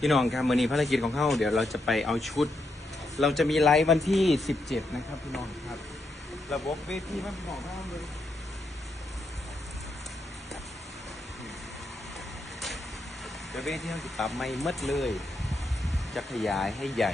พี่น้องครับมือนี้ภารกิจของเขาเดี๋ยวเราจะไปเอาชุด เราจะมีไลฟ์วันที่ 17 นะครับพี่น้องครับ ระบบเวทีมันบอกว่าเลยเดี๋ยวเวทีเราจะปรับไม่มดเลย จะขยายให้ใหญ่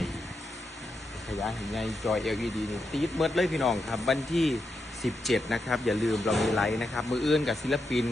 ขยายให้ใหญ่จอย LED นี่ตีดมดเลยพี่น้องครับ วันที่ 17 นะครับ อย่าลืมเรามีไลฟ์นะครับ มืออื่นกับศิลปิน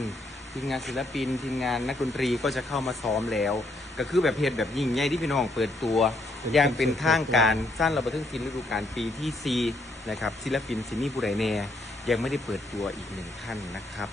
ทีมงานศิลปิน ทีมงานนักดนตรีก็จะเข้ามาซ้อมแล้ว ก็คือแบบเพจแบบยิ่งใหญ่ที่พี่น้องเปิดตัว อย่างเป็นทางการสั้นเราบันทึกศิลป์ฤดูกาลปีที่4นะครับศิลปินซินี่ผู้ใดแน่ยังไม่ได้เปิดตัวอีกหนึ่งท่านนะครับ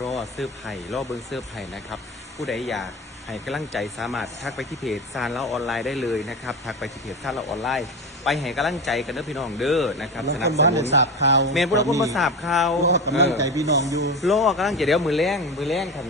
รอเสื้อไผ่รอเบิ้งเสื้อไผ่นะครับ ผู้ใดอยากให้กำลังใจสามารถทักไปที่เพจซานเล่าออนไลน์ได้เลยนะครับทักไปที่เพจซานเล่าออนไลน์ ไปให้กำลังใจกันเด้อพี่น้องเด้อนะครับแล้วสคนับนสบ้านนุได้นทราบข่าวเมนพวกเราคนมาสาบข่าวรอดกำลังใจพี่น้องอยู่ โลกกำลังจะเดี๋ยวมือแรงมือแรงคัน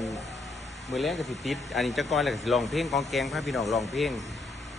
มือแรงกับสิติดอันนี้จะก้อนแล้วก็สิลองเพลงกองแกงพาพี่น้องลองเพลง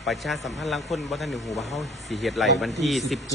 ประชาสัมพันธ์ลังคนบ่ทันได้ฮู้ว่าเฮาสิเฮ็ดไหลวันที่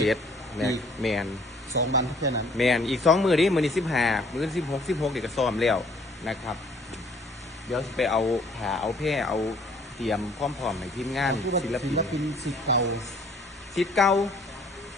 17นะแมน สองวันแค่นั้น แมนอีกสองมือนี้มือนี้15มือนี้16 16เดี๋ยวก็ซ้อมแล้วนะครับ เดี๋ยวสิไปเอาผ้าเอาแพร่เอาเตรียมพร้อมๆให้ทีมงานผู้ว่าศิศิลลปินปินสิทธิ์เก่า สิทธิ์เก่า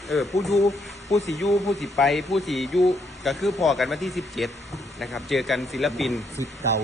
เออผู้อยู่ผู้สิอยู่ผู้สิไป ผู้สิอยู่ก็คือพอกันวันที่17นะครับ เจอกันศิลปิน สิทธิ์เก่า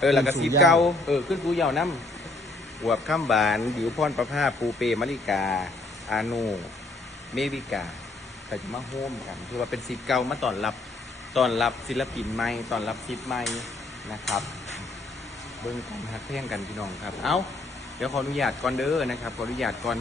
เออแล้วก็สิทธิ์เก่าเออขึ้นผู้เยาว์น้ำหวบข้ามบานดิวพรประภาปูเปมาริกา อาโนเมวิกาก็จะมาโฮมกัน คือว่าเป็นสิทธิ์เก่ามาต้อนรับต้อนรับศิลปินใหม่ต้อนรับสิทธิ์ใหม่นะครับ เบิ้งกันฮักเพ่งกันพี่น้องครับ เอาเดี๋ยวขออนุญาตก่อนเด้อนะครับขออนุญาตก่อน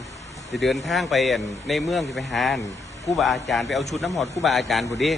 จะเดินทางไปอั่นในเมืองที่ไปหาอั่นครู่บาอาจารย์ไปเอาชุดน้ำหอดครู่บาอาจารย์ผู้ดี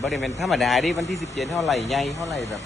บ่ได้เป็นธรรมดาเดิวันที่สิบเจ็ดเท่าไหร่ใหญ่เท่าไหร่แบบ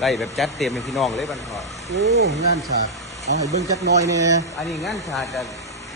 ไหร่แบบจัดเต็มเป็นพี่น้องเลยบันทอดโอ้งานฉากเอาให้เบิ่งจักหน้อยแน่อันนี้งานชาติจะ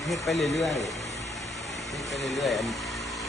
เฮ็ดไปเรื่อยๆเฮ็ดไปเรื่อยๆอัน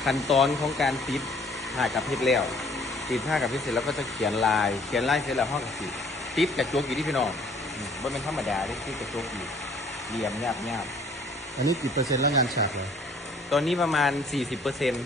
ขั้นตอนของการติดผ้ากับเพชรแล้วติดผ้ากับเพชรเสร็จแล้วก็จะเขียนลายเขียนลายเสร็จแล้วห้องกับสีติดกระจกอยู่ที่พี่น้องอืมบ่เป็นธรรมดาได้ติดกระจกอยู่เหลี่ยมยาบยาบ อันนี้กี่เปอร์เซ็นต์แล้วงานฉากเลยตอนนี้ประมาณ 40เปอร์เซ็นต์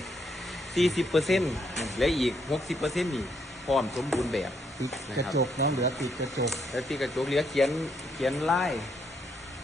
40เปอร์เซ็นต์และอีก 60เปอร์เซ็นต์นี่พร้อมสมบูรณ์แบบติดกระจกเนาะเหลือติดกระจก แล้วติดกระจกเหลือเขียนเขียนลาย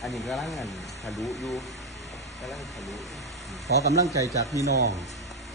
อันนี้กำลังอันทะลุอยู่กำลังทะลุ ขอกำลังใจจากพี่น้อง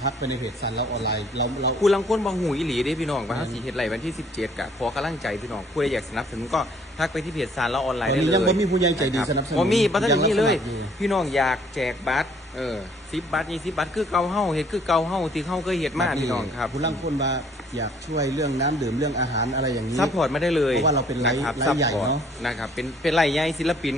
ทักไปในเพจซันแล้วออนไลน์เราเราผู้ลังคนบางหูอีหลีเด้พี่น้องว่าถ้าสีเฮ็ดไหลวันที่ 17กะขอกำลังใจพี่น้องผู้ใดอยากสนับสนุนก็ทักไปที่เพจซานแล้วออนไลตน์อนได้นี้เลยยังบ่มีผู้ใหญ่ใจดีสนับสนุนบ่มีบัตรยังนี้เลยรับสมัครอยู่พี่น้องอยากแจกบัตรเออ10บัตร20บัตรคือเก่าเฮาเฮ็ดคือเก่าเฮาที่เฮาเคยเฮ็ดมาพี่น้องครับผู้ลังคนมาอยากช่วยเรื่องน้ำดื่มเรื่องอาหารอะไรอย่างนี้ซัพพอร์ตมาได้เลยเพราะว่าเราเป็นไลฟ์ะคบไลฟ์ใหญ่ support เนอะนะครับเป็นเป็นไลฟ์ใหญ่ศิลปิน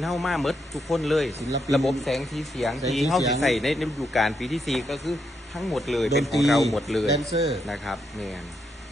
เฮามาหมดทุกคนเลยศิลปินระบบแสงสีเสียงแสงสีที่เฮาเสีสิยงใส่ในฤดูกาลปีที่สี่ก็คือ ทั้งหมดเลยดเป็นนขตอรีงเราหมดเลยแดนเซอร์นะครับแมน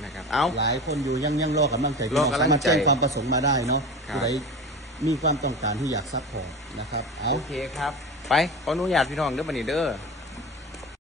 นะครับเอ้าหลายคนอยู่ยังยังรอกำลังใจพี่รน้อองกำลัสางมารถใจแจ้งความประสงค์มาได้เนาะครับผู้ใดมีความต้องการที่อยากซัพพอร์ตนะครับเอาโอเคครับ ไปขออนุญาตพี่น้องเด้อบันนี้เด้อ